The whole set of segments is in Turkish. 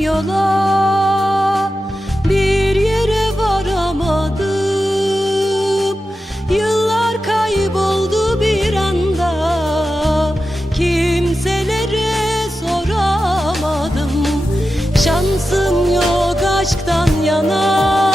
yola. Bir yere varamadım. Yıllar kayboldu bir anda. Kimselere soramadım. Şansım yok aşktan yana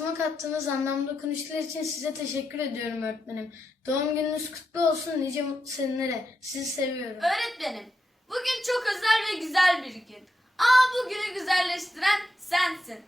Hayatıma kattığınız anlamlı dokunuşlar için size teşekkür ediyorum öğretmenim. Doğum gününüz kutlu olsun nice mutlu senelere. Sizi seviyorum. Öğretmenim, bugün çok özel ve güzel bir gün. Ama bu günü güzelleştiren sensin.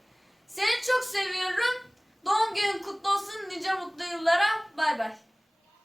Seni çok seviyorum. Doğum günün kutlu olsun nice mutlu yıllara. Bay bay.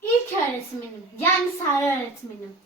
İlk öğretmenim, yani Sare öğretmenim.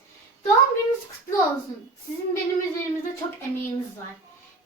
Doğum gününüz kutlu olsun. Sizin benim üzerimizde çok emeğiniz var.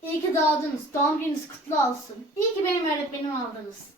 İyi ki doğdunuz. Doğum gününüz kutlu olsun. İyi ki benim öğretmenim oldunuz.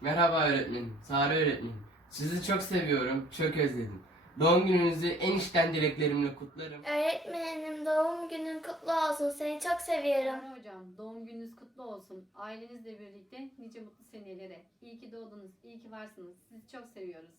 Merhaba öğretmenim, Sare öğretmenim. Sizi çok seviyorum, çok özledim. Doğum gününüzü en içten dileklerimle kutlarım. Öğretmenim doğum günün kutlu olsun. Seni çok seviyorum. Merhaba hocam, doğum gününüz kutlu olsun. Ailenizle birlikte nice mutlu senelere. İyi ki doğdunuz, iyi ki varsınız. Sizi çok seviyoruz.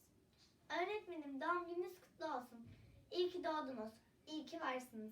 Öğretmenim doğum gününüz kutlu olsun. İyi ki doğdunuz. İyi ki varsınız.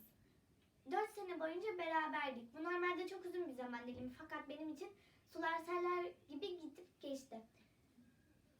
Dört sene boyunca beraberdik. Bu normalde çok uzun bir zaman dilimi fakat benim için sular seller gibi gidip geçti.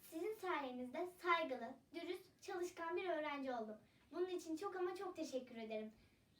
Sizin sayenizde saygılı, dürüst, çalışkan bir öğrenci oldum. Bunun için çok ama çok teşekkür ederim.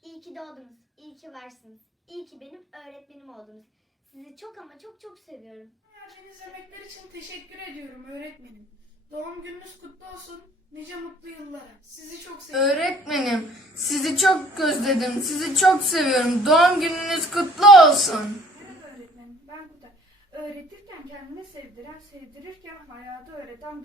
İyi ki doğdunuz, iyi ki varsınız. İyi ki benim öğretmenim oldunuz. Sizi çok ama çok çok seviyorum. Verdiğiniz emekler için teşekkür ediyorum öğretmenim. Doğum gününüz kutlu olsun. Nice mutlu yıllara. Sizi çok seviyorum. Öğretmenim, sizi çok özledim. Sizi çok seviyorum. Doğum gününüz kutlu olsun. Merhaba öğretmenim. Ben Kutay. Öğretirken kendini sevdiren, sevdirirken hayatı öğreten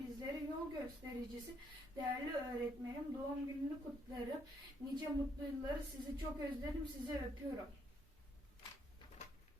bizlere yol göstericisi değerli öğretmenim. Doğum gününü kutlarım. Nice mutlu yılları. Sizi çok özledim. Sizi öpüyorum.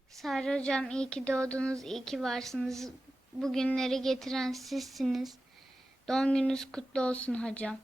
Sare hocam iyi ki doğdunuz, iyi ki varsınız. Bugünleri getiren sizsiniz. Doğum gününüz kutlu olsun hocam.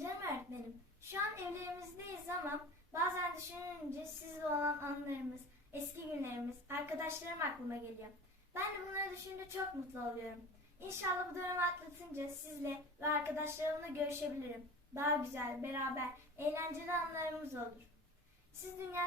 Canım öğretmenim, şu an evlerimizdeyiz ama bazen düşününce sizle olan anılarımız, eski günlerimiz, arkadaşlarım aklıma geliyor. Ben de bunları düşününce çok mutlu oluyorum. İnşallah bu dönemi atlatınca sizle ve arkadaşlarımla görüşebilirim. Daha güzel, beraber, eğlenceli anılarımız olur.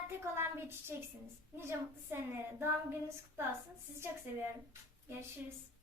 Tek olan bir çiçeksiniz. Nice mutlu senelere. Doğum gününüz kutlu olsun. Sizi çok seviyorum. Görüşürüz.